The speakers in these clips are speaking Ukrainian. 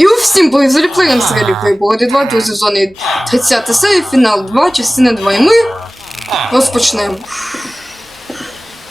І у всім привіт, заліплеєм серії Плейборди 2, другий сезони 30 серія, фінал 2, частина 2. І ми розпочнемо.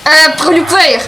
Е, проліплеєр.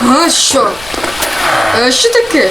А, що? Е, що таке?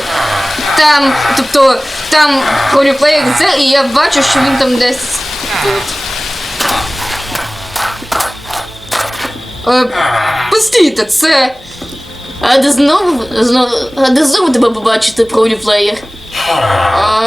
Там, тобто, там проліплеєр це, і я бачу, що він там десь тут. Е, постійте, це. А де знову, знову, а де знову тебе побачити проліплеєр?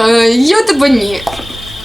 Е, я тебе ні.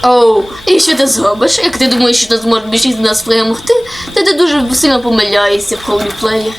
Оу, і що ти зробиш? Як ти думаєш, що ти зможеш більшість з нас перемогти, то ти дуже сильно помиляєшся, проліплеєр.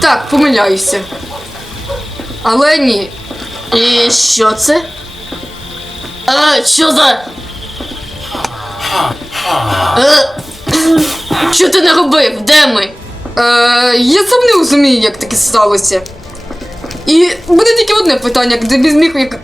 Так, помиляюся. Але ні. І що це? А, що за. Е, що ти наробив? Де ми? Е, я сам не розумію, як таке сталося. І буде тільки одне питання, як ти зміг. Як,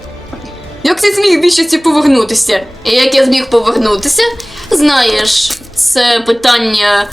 як ти зміг більшості повернутися? І як я зміг повернутися? Знаєш, це питання.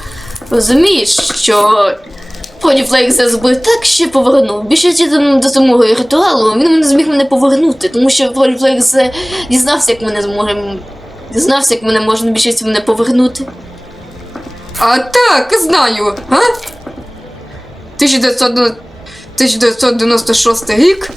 Розумієш, що Проліплеєр це зробив так, що повернув. Більше до, самого ритуалу він не зміг мене повернути, тому що це дізнався, як мене зможе. Дізнався, як мене можна більшість мене повернути. А так, знаю. А? 1990 1996 рік,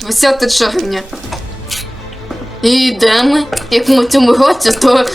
20 червня. І де ми? Як ми в цьому році, то.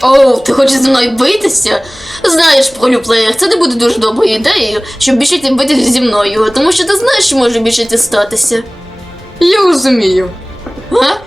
Оу, ти хочеш зі мною битися? Знаєш, пролюплеєр, це не буде дуже доброю ідеєю, щоб більше битися зі мною, тому що ти знаєш, що може більше статися. Я розумію. А?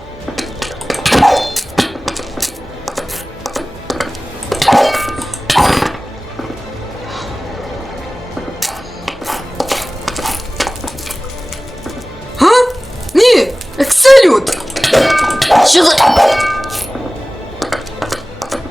Що за.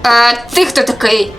А ти хто такий?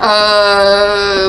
А,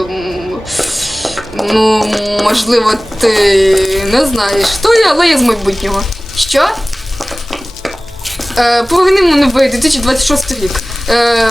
ну, можливо, ти не знаєш, хто я, але я з майбутнього. Що? Е, мене в 2026 рік. Е,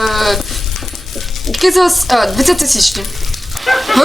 яке зараз. А, 20 січня. А?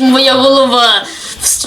Моя голова.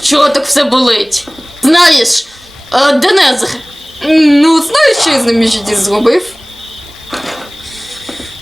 Чого так все болить? Знаєш, а, Денезер, Ну, знаєш, що я з ним між зробив?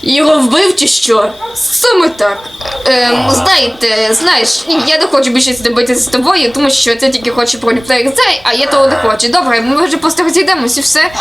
його вбив чи що? Саме так. Ем, знаєте, знаєш, я не хочу більше битися з тобою, тому що це тільки хоче про ліплеєр цей, а я того не хочу. Добре, ми вже просто розійдемось і все.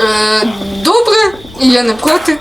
Е, добре, я не проти.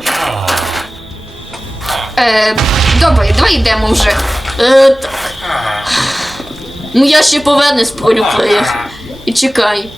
Е, добре, давай йдемо вже. Е, так. Ну я ще повернусь пролюплеєр. І чекай.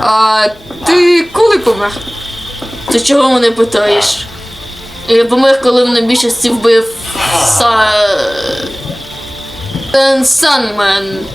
А ти коли помер? Ти чого мене питаєш? Я помер, коли мене більшості вбив са... Санмен.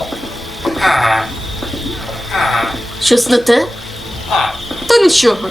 Щось не те? Та нічого.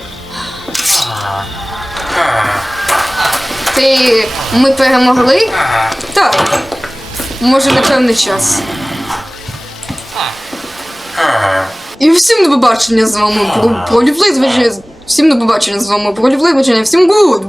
Ти. Ми перемогли? Так. Може, на певний час. І всім до побачення з вами про звичайно. Всім до побачення з вами про звичайно. Всім гуд!